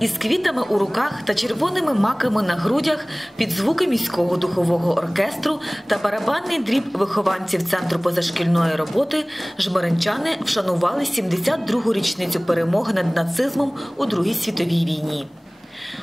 Із квітами у руках та червоними маками на грудях під звуки міського духового оркестру та барабанний дріб вихованців Центру позашкільної роботи жмеринчани вшанували 72-гу річницю перемоги над нацизмом у Другій світовій війні.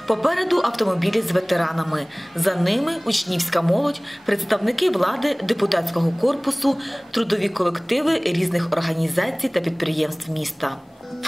Попереду автомобілі з ветеранами. За ними учнівська молодь, представники влади, депутатського корпусу, трудові колективи різних організацій та підприємств міста.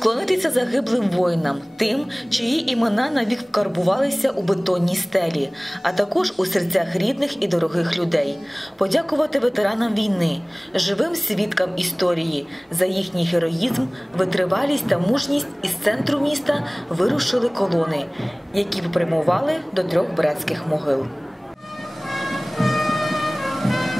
Вклонитися загиблим воїнам, тим, чиї імена навік вкарбувалися у бетонній стелі, а також у серцях рідних і дорогих людей. Подякувати ветеранам війни, живим свідкам історії за їхній героїзм, витривалість та мужність із центру міста вирушили колони, які попрямували до трьох братських могил.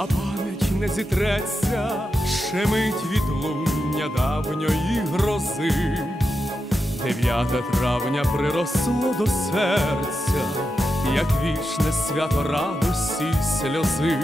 А пам'ять не зітреться, шемить відлуння давньої грози. Дев'яте травня приросло до серця, як вічне свято радості й сльози.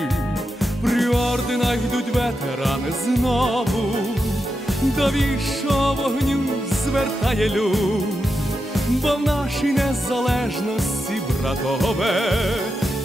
При орденах йдуть ветерани знову, до вічого вогню звертає люд, бо в нашій незалежності, братове,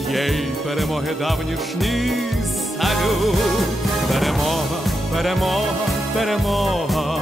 тієї перемоги давнішній салют. Перемога, перемога, перемога,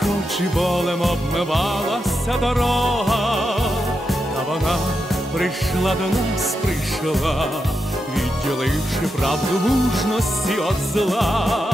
хоч і болем обмивалася дорога, та вона прийшла до нас, прийшла, відділивши правду мужності від зла.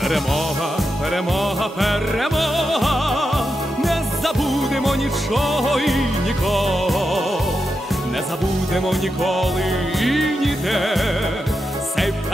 Перемога, перемога, перемога, не забудемо нічого і нікого, не забудемо ніколи і ніде,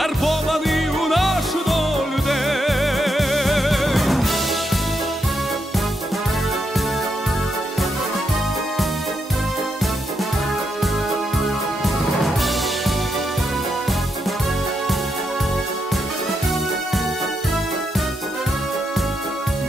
цей у нашу долю день.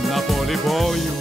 На полі бою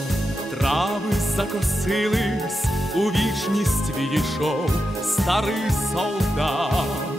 трави закосились, у вічність відійшов старий солдат,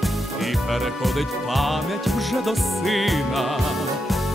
переходить пам'ять вже до сина,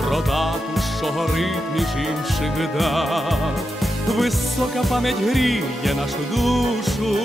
про дату, що горить між інших дат. Висока пам'ять гріє нашу душу,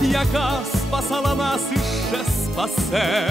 яка спасала нас і ще спасе.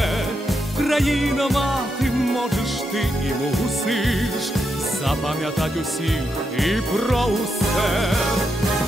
Країна мати, можеш ти і мусиш запам'ятать усіх і про усе.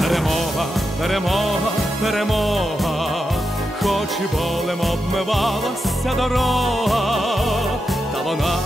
Перемога, перемога, перемога, хоч і болем обмивалася дорога, та вона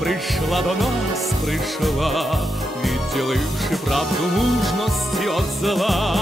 прийшла до нас, прийшла, відділивши правду мужності від зла.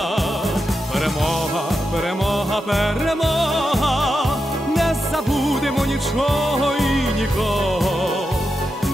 Перемога, перемога, перемога, не забудемо нічого і нікого,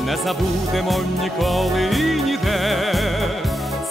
не забудемо ніколи і ніде,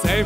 цей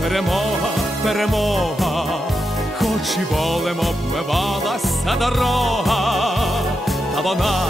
Перемога, перемога, хоч і болем обмивалася дорога, та вона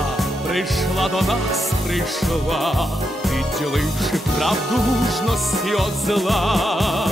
прийшла до нас, прийшла, відділивши правду мужності від зла.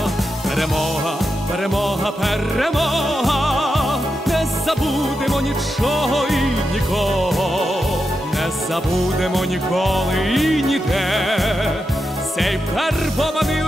Перемога, перемога, перемога, не забудемо нічого і нікого, не забудемо ніколи і ніде. Цей вкарбований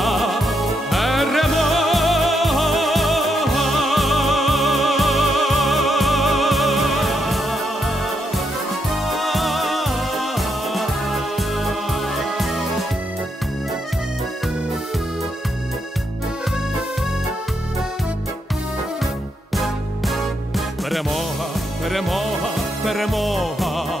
Перемога, перемога, перемога,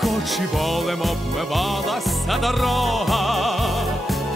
хоч і болем обмивалася дорога,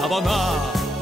та вона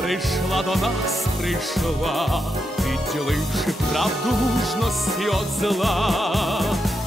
прийшла до нас, прийшла, відділивши правду мужності від зла.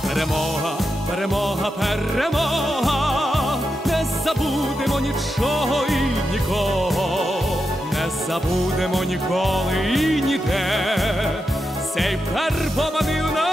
Перемога, перемога, перемога, не забудемо нічого і нікого, не забудемо ніколи і ніде, у нашу долю день.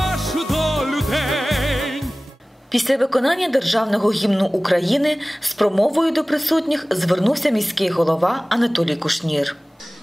Після виконання державного гімну України з промовою до присутніх звернувся міський голова Анатолій Кушнір.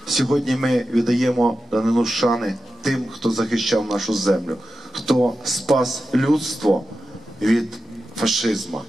Сьогодні ми віддаємо данину шани тим, хто захищав нашу землю, хто спас людство від фашизму.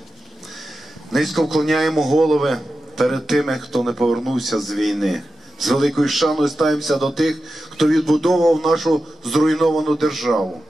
Низько вклоняємо голови перед тими, хто не повернувся з війни. З великою шаною ставимося до тих, хто відбудовував нашу зруйновану державу.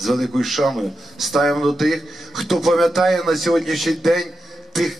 З великою шаною ставимо до тих, хто пам'ятає на сьогоднішній день тих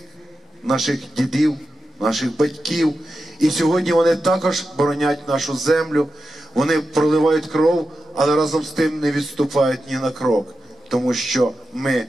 наших дідів, наших батьків. І сьогодні вони також боронять нашу землю. Вони проливають кров, але разом з тим не відступають ні на крок, тому що ми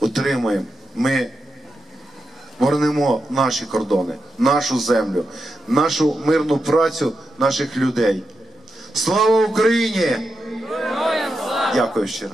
утримуємо, ми вернемо наші кордони, нашу землю, нашу мирну працю наших людей. Слава Україні! Дякую щиро.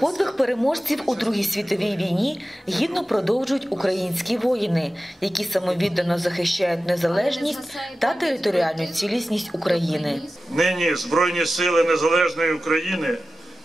Подвиг переможців у Другій світовій війні гідно продовжують українські воїни, які самовіддано захищають незалежність та територіальну цілісність України. Нині Збройні сили Незалежної України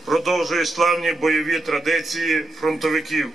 продовжують славні бойові традиції фронтовиків.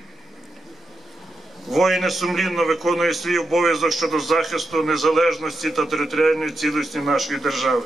Воїни сумлінно виконують свій обов'язок щодо захисту незалежності та територіальної цілості нашої держави,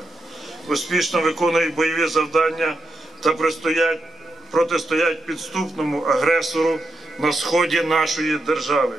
успішно виконують бойові завдання та протистоять підступному агресору на сході нашої держави.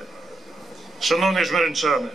Шановні жмеринчани,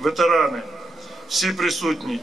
ветерани, всі присутні,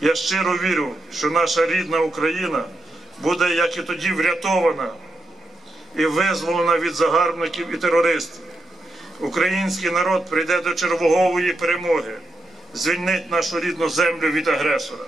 я щиро вірю, що наша рідна Україна буде, як і тоді, врятована і визволена від загарбників і терористів. Український народ прийде до червогової перемоги, звільнить нашу рідну землю від агресора.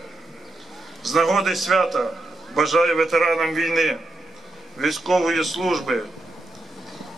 З нагоди свята бажаю ветеранам війни, військової служби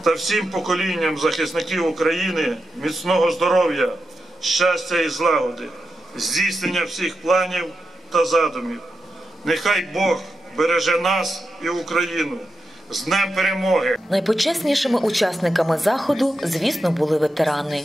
та всім поколінням захисників України міцного здоров'я, щастя і злагоди, здійснення всіх планів та задумів. Нехай Бог береже нас і Україну з Днем Перемоги! Найпочеснішими учасниками заходу, звісно, були ветерани.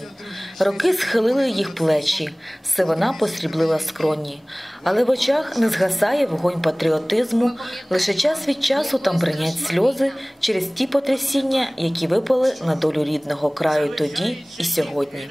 Роки схилили їх плечі, сивина посріблила скроні. Але в очах не згасає вогонь патріотизму, лише час від часу там бринять сльози через ті потрясіння, які випали на долю рідного краю тоді і сьогодні.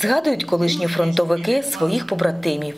Згадують колишні фронтовики своїх побратимів,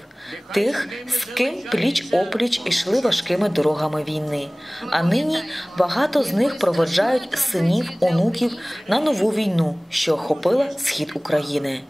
тих, з ким пліч опліч ішли важкими дорогами війни. А нині багато з них проводжають синів, онуків на нову війну, що охопила схід України.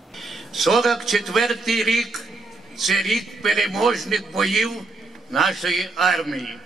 44-й рік це рік переможних боїв нашої армії.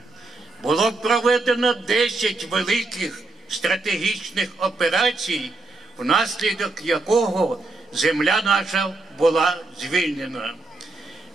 Було проведено 10 великих стратегічних операцій, внаслідок якого земля наша була звільнена.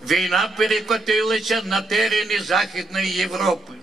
Війна перекотилася на терени Західної Європи.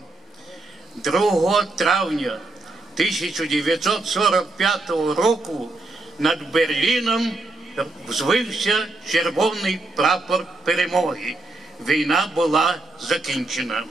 2 травня 1945 року над Берліном взвився червоний прапор перемоги. Війна була закінчена.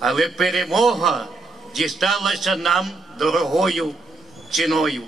Але перемога дісталася нам дорогою ціною.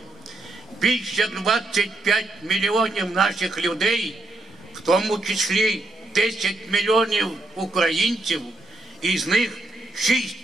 Більше 25 мільйонів наших людей, в тому числі 10 мільйонів українців, із них 6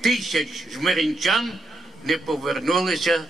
тисяч жмеринчан не повернулися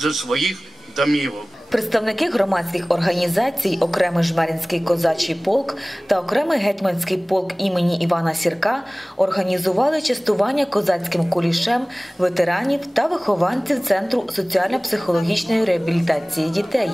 до своїх домівок. Представники громадських організацій, окремий жмеринський козачий полк та окремий гетьманський полк імені Івана Сірка організували частування козацьким кулішем ветеранів та вихованців Центру соціально-психологічної реабілітації дітей,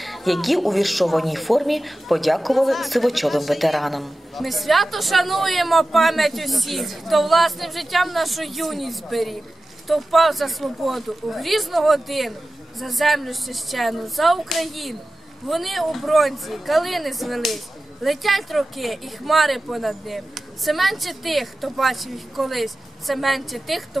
які у віршованій формі подякували сивочолим ветеранам. Ми свято шануємо пам'ять усіх, хто власним життям нашу юність зберіг, хто впав за свободу у грізну годину, за землю священу, за Україну. Вони у бронзі, калини звелись, летять роки і хмари понад ним. Це менше тих, хто бачив їх колись, це менше тих, хто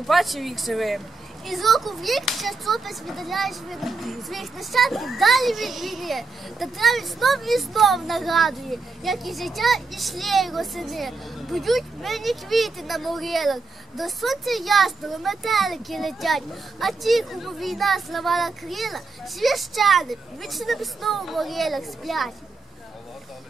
бачив їх живими. Із року в рік часопис віддаляєш від своїх нащадків далі від війни. Та травить знов і знов нагадує, як і життя ішлє й росини. Будуть мирні квіти на могилах, до сонця ясного метелики летять, а ті, кому війна зламала крила, священи вічним сном у могилах сплять.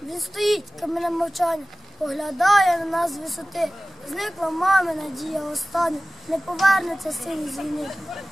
Він стоїть, камене мовчання, поглядає на нас з висоти. Зникла мами надія остання, не повернеться син з війни.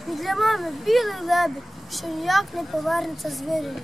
І для мами білий лебідь, що ніяк не повернеться з вирію.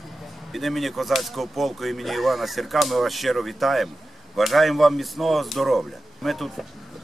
Від імені козацького полку імені Івана Сірка ми вас щиро вітаємо. Бажаємо вам міцного здоров'я. Ми тут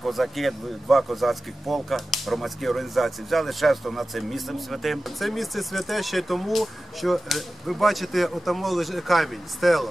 козаки, два козацьких полка, громадські організації, взяли шефство над цим місцем святим. Це місце святе ще й тому, що е, ви бачите, отамо лежить камінь, стела.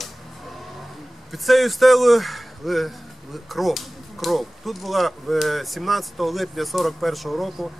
Під цією стелою е, е, кров. Кров. Тут була е, 17 липня 41 року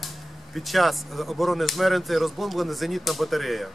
під час е, оборони Жмеринця розбомблена зенітна батарея.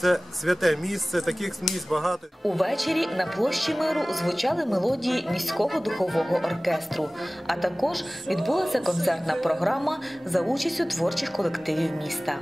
Це святе місце, таких місць багато. Увечері на площі миру звучали мелодії міського духового оркестру, а також відбулася концертна програма за участю творчих колективів міста.